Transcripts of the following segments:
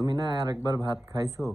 তুমি না আর একবার ভাত খাইছো?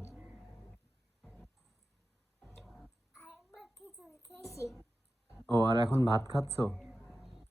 ও আর এখন ভাত খাচ্ছো?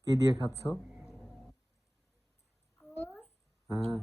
কি দিয়ে খাচ্ছ? হ্যাঁ।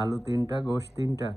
আলু তিনটে গোশ তিনটে।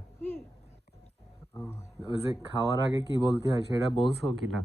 ওই যে খাওয়ার আগে কি বলতে হয় সেটা বলছো কি না?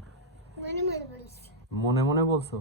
মনে মনে বলছি?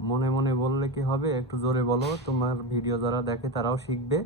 মনে মনে বললে কি হবে? একটু জোরে বলো তোমার ভিডিও যারা দেখে তারাও শিখবে।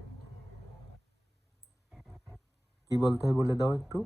কি বলতে হয় বলে দাও একটু।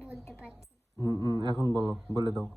বলতে পারছি। হুম, হুম, এখন বলো বলে দাও।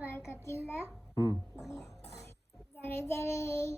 বারকাতিল্লাহ হুম। যারা যারা এই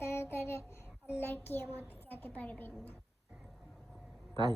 তারা তারা আল্লাহ কিয়ামতে যেতে পারবেন না। তাই?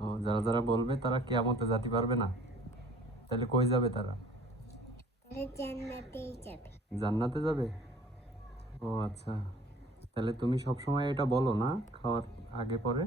ও যারা যারা বলবে তারা কেয়ামতে যেতে পারবে না। তাহলে কই যাবে তারা? তারা জান্নাতেই যাবে। জান্নাতে যাবে? ও আচ্ছা। তাহলে তুমি সব সময় এটা বলো না খাওয়ার আগে পরে?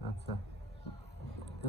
আচ্ছা।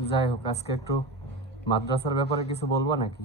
যাই হোক আজকে একটু মাদ্রাসার ব্যাপারে কিছু বলবা নাকি?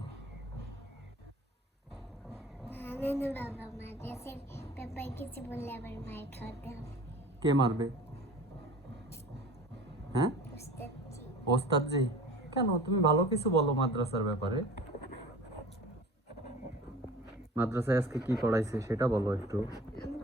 না না না বাবা মাদ্রাসার ব্যাপারে কিছু বললে আবার মায়ের খাওয়াতে হবে। কে মারবে? হ্যাঁ? উস্তাদ জি ওস্তাদ জি কেন? তুমি ভালো কিছু বলো মাদ্রাসার ব্যাপারে। মাদ্রাসায় আজকে কি পড়াইছে সেটা বলো একটু।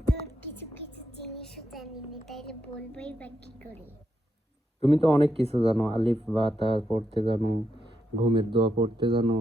তো কিছু কিছু জিনিসও জানি না তাইলে বলবোই বা কি করে? তুমি তো অনেক কিছু জানো আলিফ বা তা পড়তে জানো ঘুমের দোয়া পড়তে জানো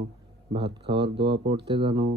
ভাত খাওয়ার দোয়া পড়তে জানো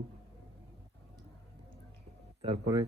তারপরে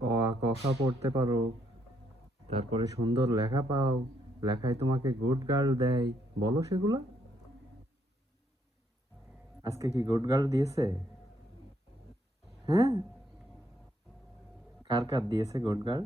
অ আ ক খ পড়তে পারো। তারপরে সুন্দর লেখা পাও। লেখায় তোমাকে গুড গার্ল দেয়। বলো সেগুলো। আজকে কি গুড গার্ল দিয়েছে? হ্যাঁ? কার কার দিয়েছে গুড গার্ল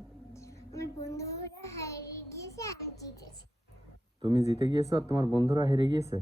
তুমি জিতে গিয়েছো আর তোমার বন্ধুরা হেরে গিয়েছে?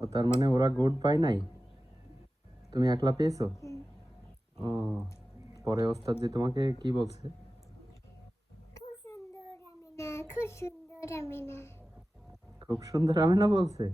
ও তার মানে ওরা গুড পায় নাই? তুমি একলা পেয়েছ। ও পরে ওস্তাদ যে তোমাকে কি বলছে? খুব সুন্দর আমি না খুব সুন্দর আমি না খুব সুন্দর আমি না বলছে?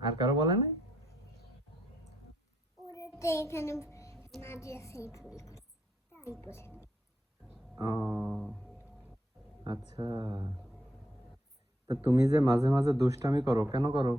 আর কারও বলে না ওরা তো এখানে মাদ্রাসায় ভুল তাই বলে ও আচ্ছা। তা তুমি যে মাঝে মাঝে দুষ্টামি করো কেন করো?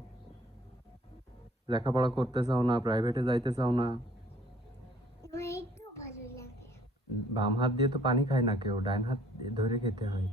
লেখাপড়া করতে চাও না প্রাইভেটে যাইতে চাও না আমার একটু ভালো লাগে বাম হাত দিয়ে তো পানি খায় না কেউ ডাইন হাত ধরে খেতে হয়।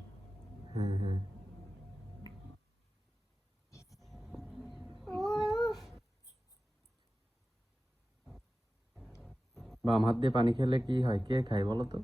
হ্যাঁ হ্যাঁ বাম হাত দিয়ে পানি খেলে কি হয়? কে খায় বলো তো?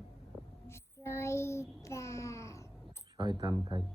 শয়তান খায়।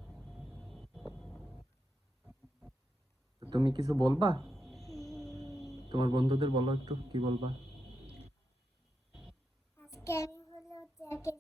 তুমি কিছু বলবা? তোমার বন্ধুদের বলো একটু, কি বলবা? আজকে আমি হলো যাকে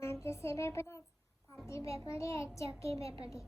মাদ্রাসার ব্যাপারে ছাত্রের ব্যাপারে আর চাকরির ব্যাপারে।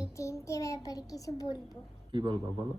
এই তিনটে ব্যাপারে কিছু বলব। কি বলবা বলো।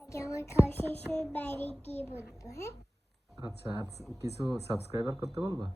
আগে আমার খাওয়া শেষ হয়ে বাইরে গিয়ে বলব হ্যাঁ? আচ্ছা আর কিছু সাবস্ক্রাইবার করতে বলবা?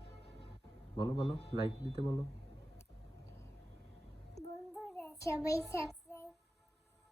বলো বলো লাইক দিতে বলো। বন্ধুরা সবাই সাবস্ক্রাইব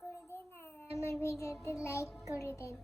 করে দেন আর আমার ভিডিওতে লাইক করে দেন।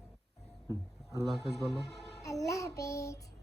আল্লাহ হাফেজ বলো। আল্লাহ হাফেজ।